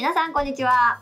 皆さんこんにちは。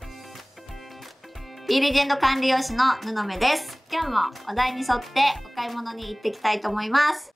B レジェンド管理用紙の布目です。今日もお題に沿ってお買い物に行ってきたいと思います。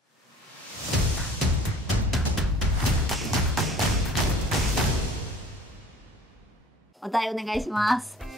お題お願いします。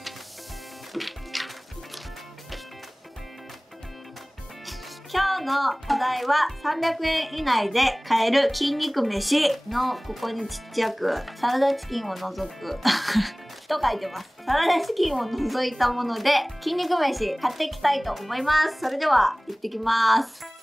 今日のお題は300円以内で買える筋肉飯のここにちっちゃくサラダチキンを除く と書いてます。サラダチキンを除いたもので筋肉飯買っていきたいと思います。それでは行ってきます。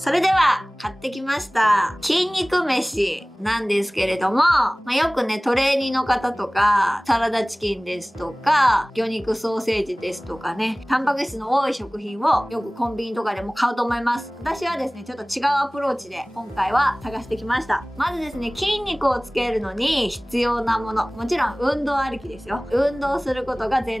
それでは買ってきました。筋肉飯なんですけれども、まあ、よくねトレーニーの方とかサラダチキンですとか魚肉ソーセージですとかねタンパク質の多い食品をよくコンビニとかでも買うと思います。私はですねちょっと違うアプローチで今回は探してきました。まずですね筋肉をつけるのに必要なもの。もちろん運動ありきですよ。運動することが前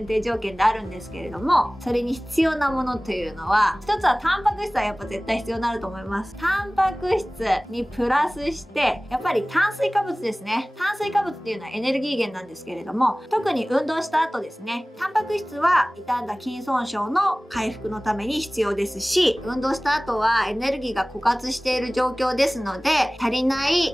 提条件であるんですけれどもそれに必要なものというのは一つはタンパク質はやっぱ絶対必要になると思思います。タンパク質にプラスしてやっぱり炭水化物ですね。炭水化物っていうのはエネルギー源なんですけれども特に運動した後ですね。タンパク質は傷んだ筋損傷の回復のために必要ですし運動した後はエネルギーが枯渇している状況ですので足りない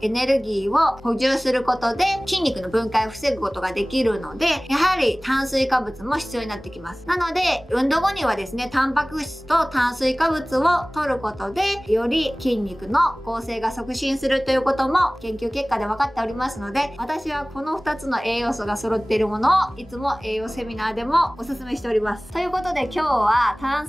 エネルギーを補充することで筋肉の分解を防ぐことができるのでやはり炭水化物も必要になってきます。なので運動後にはですねタンパク質と炭水化物を取ることでより筋肉の構成が促進するということも研究結果で分かっておりますので私はこの2つの栄養素が揃っているものをいつも栄養セミナーでもおすすめしております。ということで今日は炭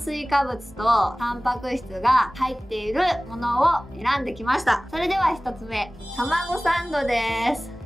水化物とタンパク質が入っているものを選んできました。それでは1つ目卵サンドです。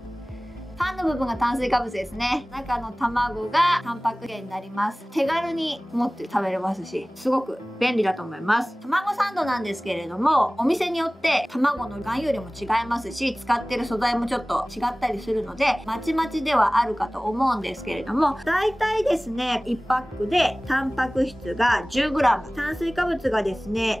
パンの部分が炭水化物ですね。中の卵がタンパク源になります。手軽に持って食べれますしすごく便利だと思います。卵サンドなんですけれどもお店によって卵の含有量も違いますし使ってる素材もちょっと違ったりするのでまちまちではあるかと思うんですけれども大体ですね1パックでタンパク質が 10g 炭水化物がですね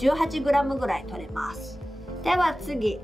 18g ぐらい取れます。では次。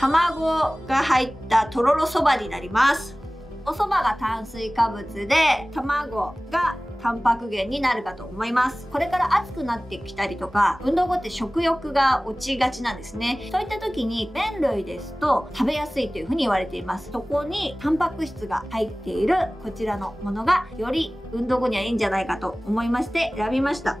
卵が入ったとろろそばになります。お蕎麦が炭水化物で卵がタンパク源になるかと思います。これから暑くなってきたりとか運動後って食欲が落ちがちなんですね。そういった時に麺類ですと食べやすいというふうに言われています。そこにタンパク質が入っているこちらのものがより運動後にはいいんじゃないかと思いまして選びました。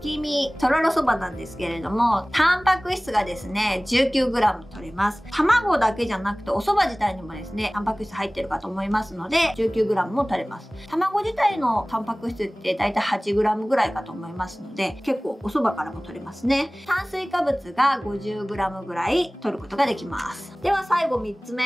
月見とろろそばなんですけれどもタンパク質がですね 19g 取れます。卵だけじゃなくてお蕎麦自体にもですねタンパク質入ってるかと思いますので 19g も取れます。卵自体のタンパク質ってだいたい 8g ぐらいかと思いますので結構お蕎麦からも取れますね。炭水化物が 50g ぐらい取ることができます。では最後3つ目。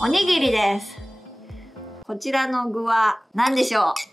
おにぎりです。こちらの具は何でしょう？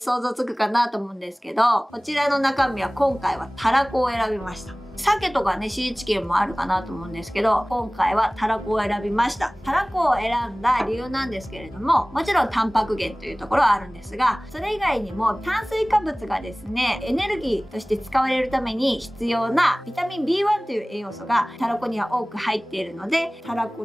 想像つくかなと思うんですけどこちらの中身は今回はたらこを選びました。鮭とかねシーチキンもあるかなと思うんですけど今回はたらこを選びました。たらこを選んだ理由なんですけれどももちろんタンパク源というところはあるんですがそれ以外にも炭水化物がですねエネルギーとして使われるために必要なビタミン B1 という栄養素がたらこには多く入っているのでたらこ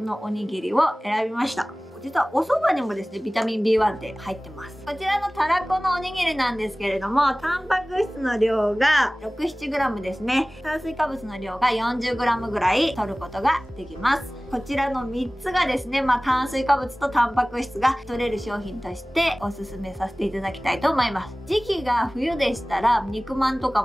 のおにぎりを選びました。実はお蕎麦にもですねビタミン B1 って入ってます。こちらのたらこのおにぎりなんですけれどもタンパク質の量が 67g ですね。炭水化物の量が 40g ぐらい取ることができます。こちらの3つがですね、まあ、炭水化物とタンパク質が取れる商品としておすすめさせていただきたいと思います。時期が冬でしたら肉まんとか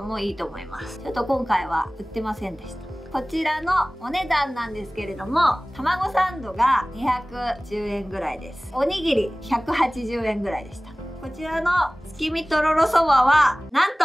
もいいと思います。ちょっと今回は売ってませんでした。こちらのお値段なんですけれども卵サンドが210円ぐらいです。おにぎり180円ぐらいでした。こちらの月見とろろそばはなんと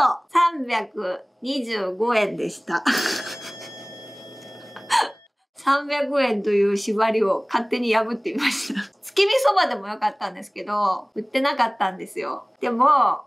325円でした。300円という縛りを勝手に破ってみました。月見そばでもよかったんですけど売ってなかったんですよ。でも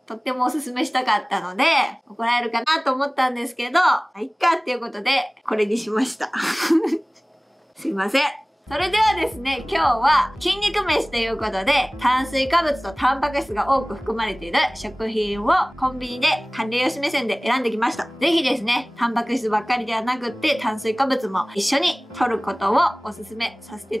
とってもおすすめしたかったので、怒られるかなと思ったんですけど、いっかっていうことで、これにしました。すいません。それではですね、今日は筋肉飯ということで、炭水化物とタンパク質が多く含まれている食品をコンビニで管理栄養士目線で選んできました。ぜひですね、タンパク質ばっかりではなくって炭水化物も一緒に摂ることをお勧めさせてい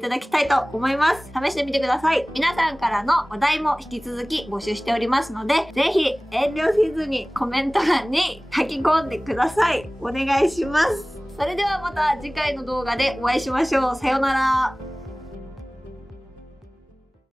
ただきたいと思います。試してみてください。皆さんからのお題も引き続き募集しておりますので、ぜひ遠慮せずにコメント欄に書き込んでください。お願いします。それではまた次回の動画でお会いしましょう。さようなら。